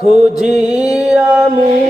খুঁজি আমি,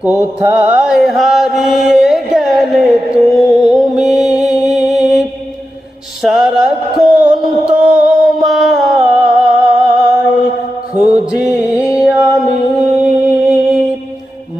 কোথায় হারিয়ে গেলে তুমি? সারাক্ষণ তোমায় খুঁজি আমি,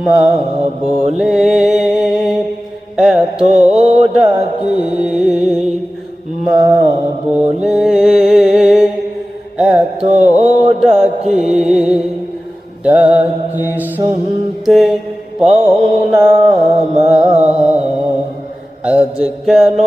মা বলে এত ডাকি, মা বলে এত ডাকি ডাকি শুনতে পাও না মা আজ কেন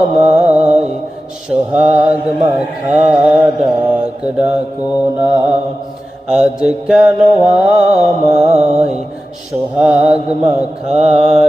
আমায় সোহাগ মাখা ডাক ডাকো না? আজ কেন আমায় সোহাগ মাখা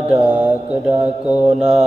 ডাক ডাকো না?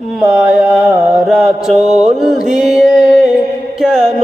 মায়ারা চোল দিয়ে কেন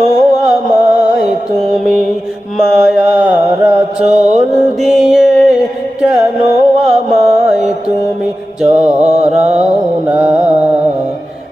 আমায় তুমি মায়ারা চোল দিয়ে কেন আমায় তুমি জরাও না?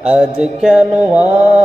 আজ কেন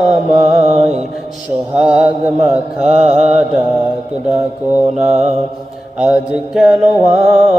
আমায় সোহাগ মাখা ডাক ডাকো না? আজ কেন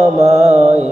আমায়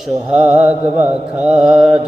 সোহাগ মাখা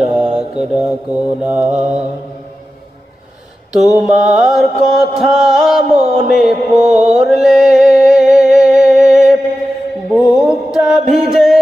ডাক ডাকো না? তোমার কথা মনে পড়লে বুকটা ভিজে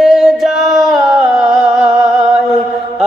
যায়,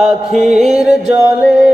আখির জলে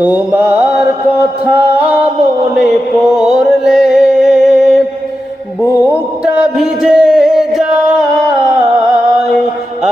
তোমার কথা মনে পড়লে বুকটা ভিজে যায়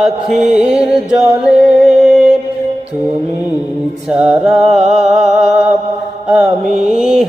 আখির জলে। তুমি ছাড়া আমি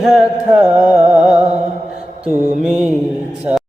হ্যাথা তুমি